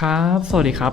ครับ สวัสดีครับ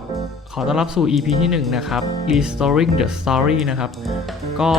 ขอต้อนรับสู่ EP ที่1นะครับ Restoring the Story นะครับ ก็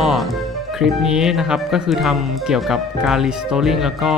คลิปนี้นะครับก็คือทำเกี่ยวกับการ restoring แล้วก็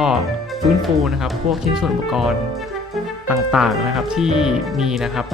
ฟื้นฟูนะครับ พวกชิ้นส่วนอุปกรณ์ต่างๆนะครับที่มีนะครับ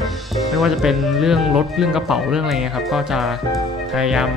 ไม่ว่าจะเป็นเรื่องรถเรื่องกระเป๋าเรื่องอะไรเงี้ยครับ ก็จะพยายาม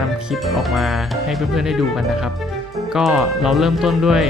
นำคลิปออกมาให้เพื่อนๆได้ดูกันนะครับ ก็เราเริ่มต้นด้วย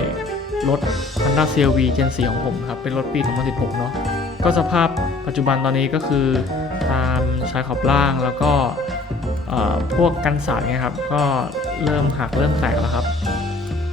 รถ Honda CR-V Gen 4ของผมครับ เป็นรถปี 2016 เนาะ ก็สภาพปัจจุบันตอนนี้ก็คือตามชายขอบล่างแล้วก็พวกกันสาดเนี่ยครับก็เริ่มหักเริ่มแตกแล้วครับ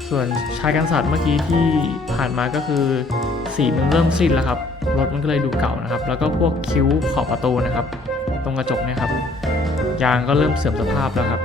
ส่วนชายกันสาดเมื่อกี้ที่ผ่านมาก็คือสีมันเริ่มสิ้นแล้วครับรถมันก็เลยดูเก่านะครับ แล้วก็พวกคิ้วขอบประตูนะครับ ตรงกระจกเนี่ยครับยางก็เริ่มเสื่อมสภาพแล้วครับ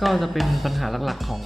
ก็จะเป็นปัญหาหลักๆของ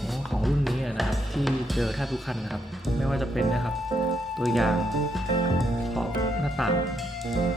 เจอแทบทุกคันนะครับ ไม่ว่าจะเป็นนะครับ ตัวยางขอบหน้าต่าง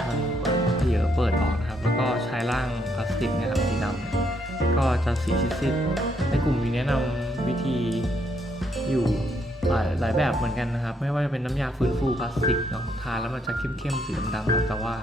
มันเปิดเยอะเปิดออกนะครับ แล้วก็ใช้ล่างพลาสติกนะครับสีดำเนี่ยก็จะสีซีดๆในกลุ่มมีแนะนำวิธีอยู่หลายหลายแบบเหมือนกันนะครับ ไม่ว่าจะเป็นน้ำยาฟื้นฟูพลาสติกเนาะทาแล้วมันจะเข้มๆสีดำๆครับแต่ว่า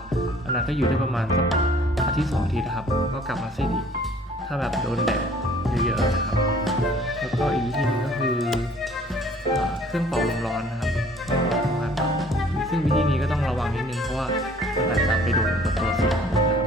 อันนั้นก็อยู่ได้ประมาณสักอาทิตย์สองทิตย์นะครับ ก็กลับมาซีดอีก ถ้าแบบโดนแดด เยอะๆนะครับ แล้วก็อีกวิธีหนึงก็คืออเครื่องเป่าลมร้อนนะครับก็ทำงานเป่าซึ่งวิธีนี้ก็ต้องระวังนิดนึงเพราะว่ามันอาจจะไปโดนกับตัวสีของนะครับ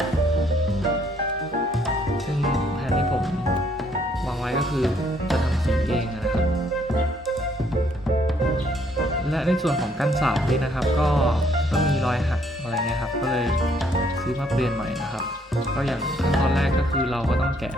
ซึ่งแผนที่ผมวางไว้ก็คือจะทำสีเองนะครับ และในส่วนของกันสาดนี่นะครับ ก็ก็มีรอยหักอะไรเงี้ยครับ ก็เลยซื้อมาเปลี่ยนใหม่นะครับ ก็อย่างขั้นตอนแรกก็คือเราก็ต้องแกะ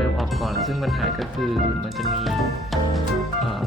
เดิมออกก่อน ซึ่งปัญหาก็คือมันจะมี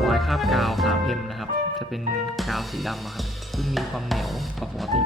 รอยคราบกาว 3M นะครับ จะเป็นกาวสีดำอะครับ ซึ่งมีความเหนียวกว่าปกติ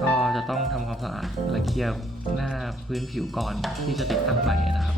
ก็จะต้องทำความสะอาดและเคลียร์หน้าพื้นผิวก่อนที่จะติดตั้งใหม่นะครับ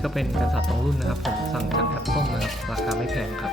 นี้ก็เป็นกันศาสตร์ตรงรุ่นนะครับผมสั่งจากแอปส้มนะครับราคาไม่แพงครับ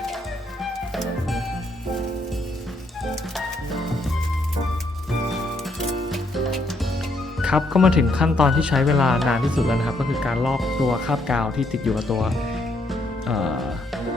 ครับก็มาถึงขั้นตอนที่ใช้เวลานานที่สุดแล้วนะครับ ก็คือการลอกตัวคราบกาวที่ติดอยู่กับตัว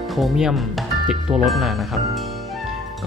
โครเมียมติดตัวรถนานะครับ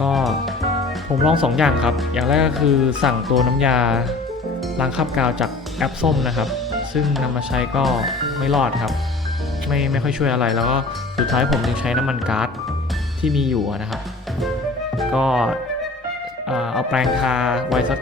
ก็ผมลองสองอย่างครับ อย่างแรกก็คือสั่งตัวน้ำยาล้างคราบกาวจากแอปส้มนะครับ ซึ่งนำมาใช้ก็ไม่รอดครับ ไม่ไม่ค่อยช่วยอะไร แล้วก็สุดท้ายผมจึงใช้น้ำมันก๊าซที่มีอยู่นะครับ ก็เอาแปรงทาไว้สัก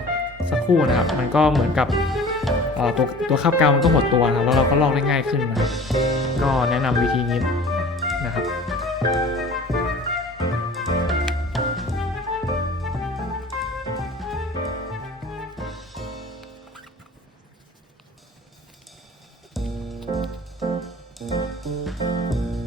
สักครู่นะครับ มันก็เหมือนกับตัวตัวคาบกาวมันก็หมดตัวนะครับแล้วเราก็ลอกได้ง่ายขึ้นนะครับก็แนะนำวิธีนี้นะครับ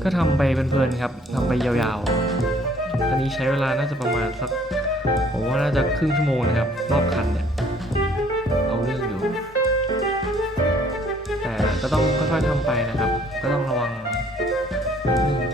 ก็ทำไปเพลินๆครับทำไปยาวๆอันนี้ใช้เวลาน่าจะประมาณสักผมว่าน่าจะครึ่งชั่วโมงนะครับ รอบคันเนี่ยเอาเรื่องอยู่ แต่ก็ต้องค่อยๆทำไปนะครับ ก็ต้องระวังนิดนึง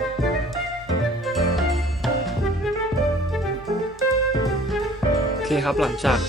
โอเคครับหลังจาก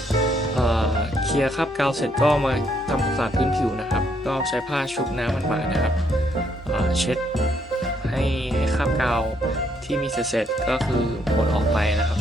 เอ่อเคลียร์คราบกาวเสร็จก็มาทำความสะอาดพื้นผิวนะครับ ก็ใช้ผ้าชุบน้ำมันมานะครับเช็ด ให้ให้คราบกาวที่มีเศษๆก็คือหมดออกไปนะครับ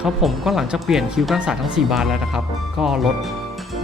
ครับผมก็หลังจากเปลี่ยนคิ้วกันศาสตร์ทั้ง 4 บานแล้วนะครับ ก็ลด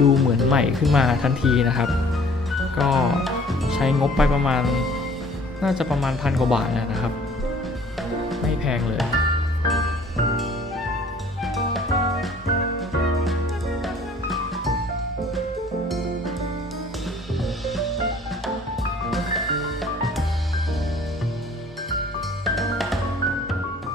ดูเหมือนใหม่ขึ้นมาทันทีนะครับ ก็ใช้งบไปประมาณ น่าจะประมาณพันกว่าบาทนะครับ ไม่แพงเลย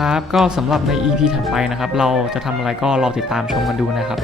ครับ ก็สำหรับใน EP ถัดไปนะครับ เราจะทำอะไรก็รอติดตามชมกันดูนะครับ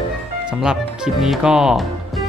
สำหรับคลิปนี้ก็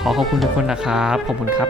ขอขอบคุณทุกคนนะครับ ขอบคุณครับ